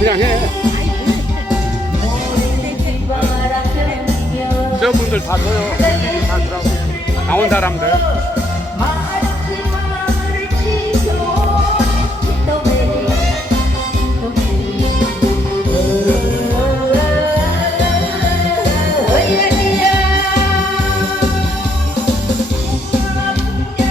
그냥 해. 저분들 다 줘요. 다 주라고. 나온 사람들.